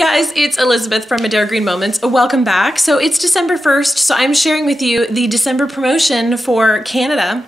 guys, it's Elizabeth from Medero Green Moments. Welcome back. So it's December 1st, so I'm sharing with you the December promotion for Canada.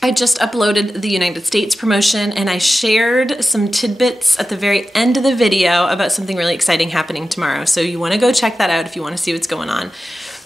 I just uploaded the United States promotion and I shared some tidbits at the very end of the video about something really exciting happening tomorrow. So you wanna go check that out if you wanna see what's going on.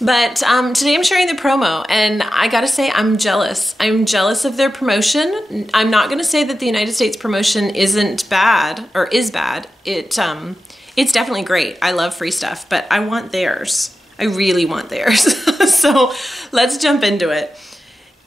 But um, today I'm sharing the promo and I gotta say I'm jealous. I'm jealous of their promotion. I'm not gonna say that the United States promotion isn't bad or is bad. It, um, it's definitely great. I love free stuff, but I want theirs. I really want theirs. so let's jump into it.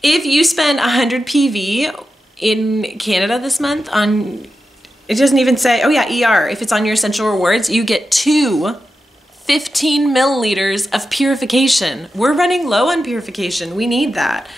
If you spend 100 PV in Canada this month on, it doesn't even say, oh yeah, ER. If it's on your essential rewards, you get two 15 milliliters of purification. We're running low on purification. We need that.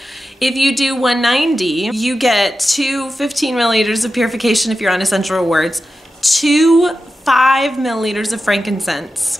If you do 190, you get two 15 milliliters of purification if you're on essential rewards, two five milliliters of frankincense.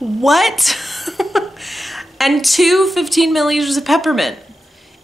What? and two 15 milliliters of peppermint.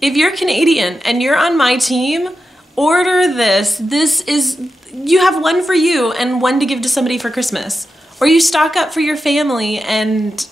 If you're Canadian and you're on my team, order this. This is, you have one for you and one to give to somebody for Christmas. Or you stock up for your family and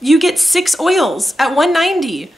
you get six oils at 190.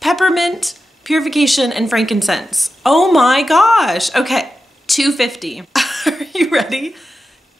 Peppermint, purification, and frankincense. Oh my gosh. Okay, 250. Are you ready?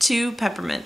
Two peppermint,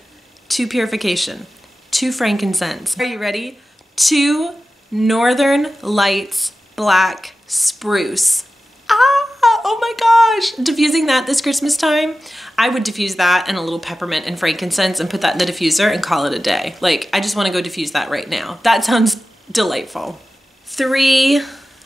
two purification, two frankincense. Are you ready? Two Northern Lights black spruce. Ah, oh my gosh. Diffusing that this Christmas time, I would diffuse that and a little peppermint and frankincense and put that in the diffuser and call it a day. Like, I just wanna go diffuse that right now. That sounds delightful. Three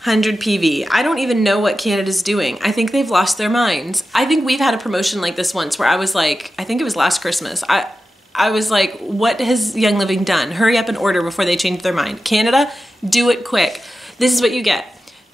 100 PV. I don't even know what Canada's doing. I think they've lost their minds. I think we've had a promotion like this once where I was like, I think it was last Christmas. I I was like, what has Young Living done? Hurry up and order before they change their mind. Canada, do it quick. This is what you get.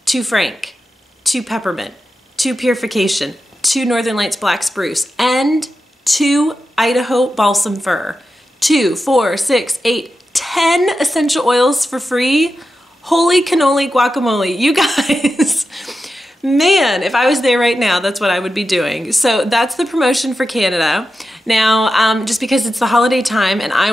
Two Frank, two Peppermint, two Purification, two Northern Lights Black Spruce, and two Idaho Balsam Fir. Two, four, six, eight, ten essential oils for free Holy cannoli guacamole. You guys, man, if I was there right now, that's what I would be doing. So that's the promotion for Canada. Now, um, just because it's the holiday time and I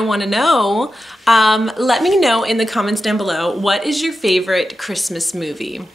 wanna know, um, let me know in the comments down below, what is your favorite Christmas movie?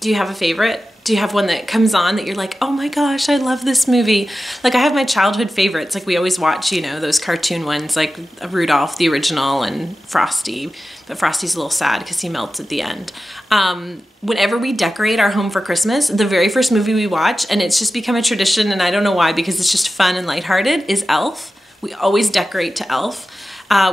Do you have a favorite? Do you have one that comes on that you're like, oh my gosh, I love this movie? Like I have my childhood favorites. Like we always watch, you know, those cartoon ones like Rudolph, the original, and Frosty. But Frosty's a little sad because he melts at the end. Um, whenever we decorate our home for Christmas, the very first movie we watch, and it's just become a tradition, and I don't know why, because it's just fun and lighthearted, is Elf. We always decorate to Elf. Uh,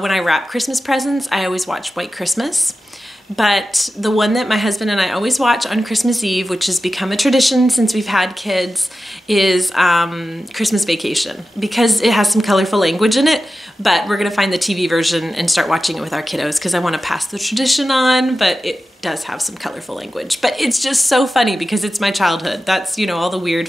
when I wrap Christmas presents, I always watch White Christmas. But the one that my husband and I always watch on Christmas Eve, which has become a tradition since we've had kids, is um, Christmas Vacation because it has some colorful language in it. But we're gonna find the TV version and start watching it with our kiddos because I want to pass the tradition on. But it does have some colorful language. But it's just so funny because it's my childhood. That's you know all the weird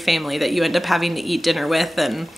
family that you end up having to eat dinner with and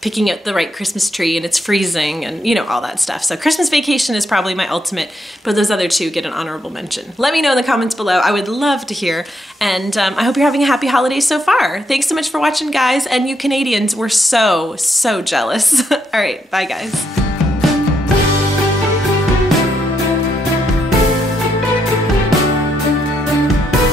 picking out the right Christmas tree and it's freezing and you know all that stuff. So Christmas Vacation is probably my ultimate, but those other two get an honorable mention. Let me know in the comments below. I would love to hear and um, I hope you're having a happy holiday so far. Thanks so much for watching guys and you Canadians, we're so, so jealous. all right, bye guys.